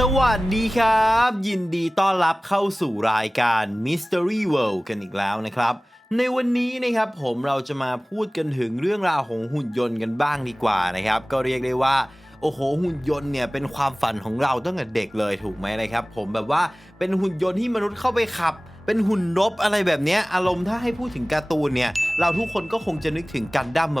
สวัสดีครับ ยินดีต้อนรับเข้าสู่รายการ Mystery World กันอีกแล้วนะครับ ในวันนี้นะครับผมเราจะมาพูดกันถึงเรื่องราวของหุ่นยนต์กันบ้างดีกว่านะครับ ก็เรียกได้ว่าโอ้โหหุ่นยนต์เนี่ยเป็นความฝันของเราตั้งแต่เด็กเลยถูกไหมนะครับ ผมแบบว่าเป็นหุ่นยนต์ที่มนุษย์เข้าไปขับ เป็นหุ่นรบอะไรแบบนี้อารมณ์ถ้าให้พูดถึงการ์ตูนเนี่ยเราทุกคนก็คงจะนึกถึงกันดั้มม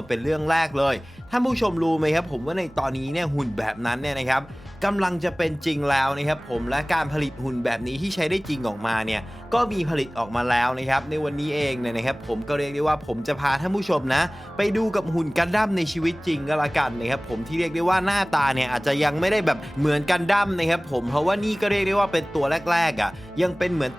าเป็นเรื่องแรกเลย ท่านผู้ชมรู้ไหมครับผมว่าในตอนนี้เนี่ยหุ่นแบบนั้นเนี่ยนะครับกำลังจะเป็นจริงแล้วนะครับผมและการผลิตหุ่นแบบนี้ที่ใช้ได้จริงออกมาเนี่ยก็มีผลิตออกมาแล้วนะครับในวันนี้เองเนี่ยนะครับผมก็เรียกได้ว่าผมจะพาท่านผู้ชมนะ ไปดูกับหุ่นกันดั้มในชีวิตจริงก็แล้วกันนะครับผมที่เรียกได้ว่าหน้าตาเนี่ยอาจจะยังไม่ได้แบบเหมือนกันดั้มนะครับผมเพราะว่านี่ก็เรียกได้ว่าเป็นตัวแรกๆอะยังเป็นเหมือน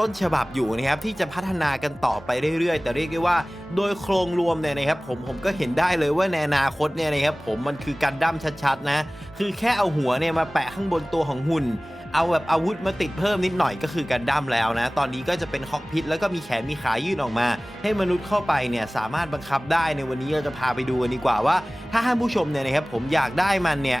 ต้นฉบับอยู่นะครับที่จะพัฒนากันต่อไปเรื่อยๆ แต่เรียกได้ว่า โดยโครงรวมเนี่ยนะครับผมผมก็เห็นได้เลยว่าในอนาคตเนี่ยนะครับผมมันคือกันดั้มชัดๆนะ คือแค่เอาหัวเนี่ยมาแปะข้างบนตัวของหุ่น เอาแบบอาวุธมาติดเพิ่มนิดหน่อยก็คือกันดั้มแล้วนะ ตอนนี้ก็จะเป็นคอกพิทแล้วก็มีแขนมีขายื่นออกมา ให้มนุษย์เข้าไปเนี่ยสามารถบังคับได้ในวันนี้เราจะพาไปดูกันดีกว่าว่า ถ้าท่านผู้ชมเนี่ยนะครับผมอยากได้มันเนี่ย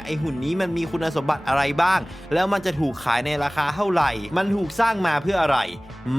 ไอหุ่นนี้มันมีคุณสมบัติอะไรบ้าง แล้วมันจะถูกขายในราคาเท่าไหร่ มันถูกสร้างมาเพื่ออะไร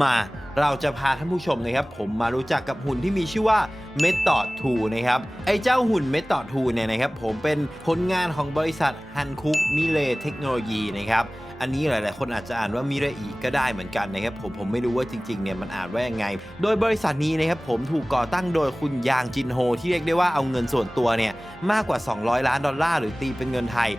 มา เราจะพาท่านผู้ชมนะครับ ผมมารู้จักกับหุ่นที่มีชื่อว่า m e t h o d 2นะครับ ไอ้เจ้าหุ่น m e t h o d 2เนี่ยนะครับ ผมเป็นผลงานของบริษัท h a n k o o k m i l e Technology นะครับอันนี้หลายๆ คนอาจจะอ่านว่ามิเรอีก็ได้เหมือนกันนะครับผมผมไม่รู้ว่าจริงๆเนี่ยมันอ่านว่ายังไง โดยบริษัทนี้นะครับผมถูกก่อตั้งโดยคุณยางจินโฮ ที่เรียกได้ว่าเอาเงินส่วนตัวเนี่ยมากกว่า 200 ล้านดอลลาร์หรือตีเป็นเงินไทย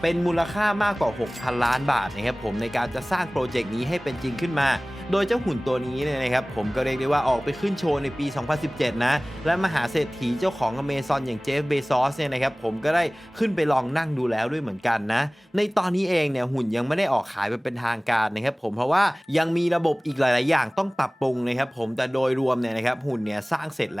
เป็นมูลค่ามากกว่า 6,000 ล้านบาทนะครับผมในการจะสร้างโปรเจกต์นี้ให้เป็นจริงขึ้นมาโดยเจ้าหุ่นตัวนี้เนี่ยนะครับผมก็เรียกได้ว่าออกไปขึ้นโชว์ในปี 2017 นะ และมหาเศรษฐีเจ้าของอเมซอนอย่างเจฟเบซอสเนี่ยนะครับผมก็ได้ขึ้นไปลองนั่งดูแล้วด้วยเหมือนกันนะ ในตอนนี้เองเนี่ยหุ่นยังไม่ได้ออกขายไปเป็นทางการนะครับผมเพราะว่ายังมีระบบอีกหลาย ๆ อย่างต้องปรับปรุงนะครับผมแต่โดยรวมเนี่ยนะครับหุ่นเนี่ยสร้างเสร็จแ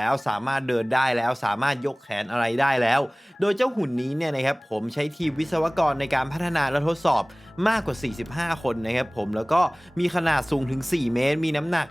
ล้วสามารถเดินได้แล้ว สามารถยกแขนอะไรได้แล้ว โดยเจ้าหุ่นนี้เนี่ยนะครับผมใช้ทีมวิศวกรในการพัฒนาและทดสอบมากกว่า 45 คนนะครับผมแล้วก็มีขนาดสูงถึง 4เมตร มีน้ำหนัก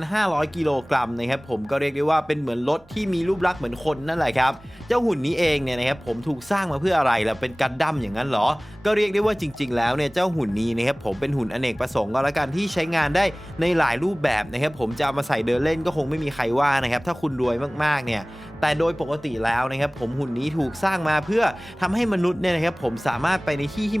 1,500 กิโลกรัมนะครับผมก็เรียกได้ว่าเป็นเหมือนรถที่มีรูปลักษณ์เหมือนคนนั่นแหละครับเจ้าหุ่นนี้เองเนี่ยนะครับผมถูกสร้างมาเพื่ออะไรล่ะเป็นกันดั้มอย่างนั้นเหรอ ก็เรียกได้ว่าจริง ๆ แล้วเนี่ยเจ้าหุ่นนี้นะครับผมเป็นหุ่นอเนกประสงค์ก็แล้วกันที่ใช้งานได้ในหลายรูปแบบนะครับผมจะเอามาใส่เดินเล่นก็คงไม่มีใครว่านะครับถ้าคุณรวยมากๆเนี่ย แต่โดยปกติแล้วนะครับผมหุ่นนี้ถูกสร้างมาเพื่อทำให้มนุษย์เนี่ยนะครับผมสามารถไปในที่ที่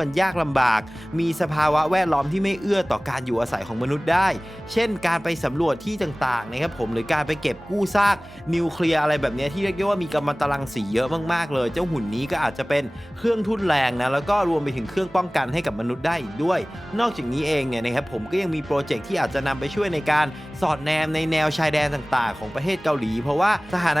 มันยากลำบาก มีสภาวะแวดล้อมที่ไม่เอื้อต่อการอยู่อาศัยของมนุษย์ได้ เช่น การไปสำรวจที่ต่างๆนะครับผมหรือการไปเก็บกู้ซากนิวเคลียร์อะไรแบบนี้ที่เรียกได้ว่ามีกัมมันตรังสีเยอะมากๆ เลย เจ้าหุ่นนี้ก็อาจจะเป็นเครื่องทุ่นแรงนะแล้วก็รวมไปถึงเครื่องป้องกันให้กับมนุษย์ได้อีกด้วย นอกจากนี้เองเนี่ยนะครับผมก็ยังมีโปรเจกต์ที่อาจจะนำไปช่วยในการสอดแนมในแนวชายแดนต่าง ๆ ของประเทศเกาหลี เพราะว่าสถาน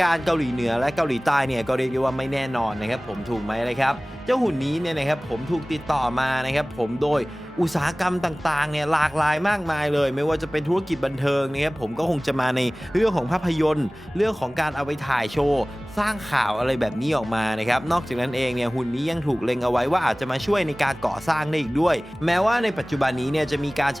การณ์เกาหลีเหนือและเกาหลีใต้เนี่ยก็เรียกได้ว่าไม่แน่นอนนะครับผมถูกไหมเลยครับ จ้าหุ่นนี้เนี่ยนะครับผมถูกติดต่อมานะครับผมโดยอุตสาหกรรมต่างๆเนี่ยหลากหลายมากมายเลย ไม่ว่าจะเป็นธุรกิจบันเทิงนะครับผมก็คงจะมาในเรื่องของภาพยนตร์ เรื่องของการเอาไปถ่ายโชว์ สร้างข่าวอะไรแบบนี้ออกมานะครับนอกจากนั้นเองเนี่ยหุ่นนี้ยังถูกเล็งเอาไว้ว่าอาจจะมาช่วยในการก่อสร้างได้อีกด้วย แม้ว่าในปัจจุบันนี้เนี่ยจะมีการใ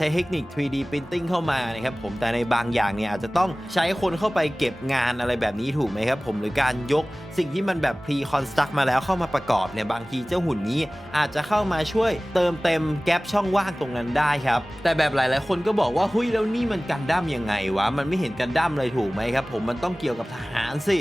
ช้เทคนิค 3D Printing เข้ามานะครับผมแต่ในบางอย่างเนี่ยอาจจะต้องใช้คนเข้าไปเก็บงานอะไรแบบนี้ถูกไหมครับผมหรือการยกสิ่งที่มันแบบ pre construct มาแล้วเข้ามาประกอบเนี่ยบางทีเจ้าหุ่นนี้อาจจะเข้ามาช่วยเติมเต็มแกลบช่องว่างตรงนั้นได้ครับ แต่แบบหลายๆ คนก็บอกว่าเฮ้ยแล้วนี่มันกันดั้มยังไงวะ มันไม่เห็นกันดั้มเลยถูกไหมครับ ผมมันต้องเกี่ยวกับทหารสิ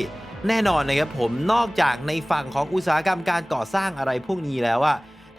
แน่นอนนะครับผมนอกจากในฝั่งของอุตสาหกรรมการก่อสร้างอะไรพวกนี้แล้วอะ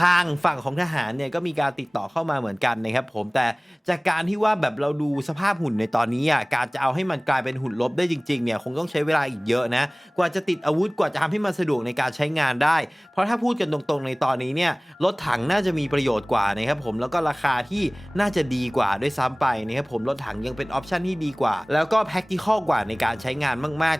ทางฝั่งของทหารเนี่ยก็มีการติดต่อเข้ามาเหมือนกันนะครับผมแต่จากการที่ว่าแบบเราดูสภาพหุ่นในตอนนี้อะการจะเอาให้มันกลายเป็นหุ่นลบได้จริงๆเนี่ยคงต้องใช้เวลาอีกเยอะนะกว่าจะติดอาวุธกว่าจะทำให้มันสะดวกในการใช้งานได้ เพราะถ้าพูดกันตรงๆในตอนนี้เนี่ยรถถังน่าจะมีประโยชน์กว่านะครับผมแล้วก็ราคาที่น่าจะดีกว่าด้วยซ้ำไปนะครับผมรถถังยังเป็นออปชันที่ดีกว่า แล้วก็ practical กว่าในการใช้งานมาก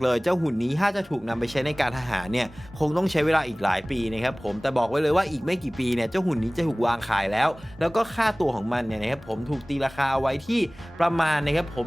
ๆ เลยเจ้าหุ่นนี้ถ้าจะถูกนำไปใช้ในการทหารเนี่ยคงต้องใช้เวลาอีกหลายปีนะครับผมแต่บอกไว้เลยว่าอีกไม่กี่ปีเนี่ยเจ้าหุ่นนี้จะถูกวางขายแล้ว แล้วก็ค่าตัวของมันเนี่ยนะครับผมถูกตีราคาไว้ที่ประมาณนะครับผม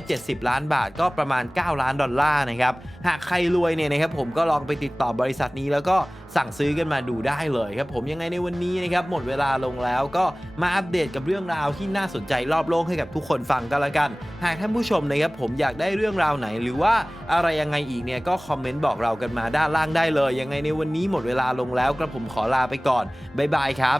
270 ล้านบาทก็ประมาณ 9 ล้านดอลลาร์นะครับหากใครรวยเนี่ยนะครับผมก็ลองไปติดต่อบริษัทนี้แล้วก็ สั่งซื้อกันมาดูได้เลยครับผมยังไงในวันนี้นะครับหมดเวลาลงแล้วก็มาอัปเดตกับเรื่องราวที่น่าสนใจรอบโลกให้กับทุกคนฟังกันละกัน หากท่านผู้ชมนะครับผมอยากได้เรื่องราวไหน หรือว่าอะไรยังไงอีกเนี่ยก็คอมเมนต์บอกเรากันมาด้านล่างได้เลย ยังไงในวันนี้หมดเวลาลงแล้วกระผมขอลาไปก่อนบ๊ายบายครับ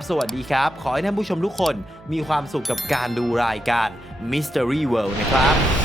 สวัสดีครับ ขอให้ท่านผู้ชมทุกคนมีความสุขกับการดูรายการ Mystery World นะครับ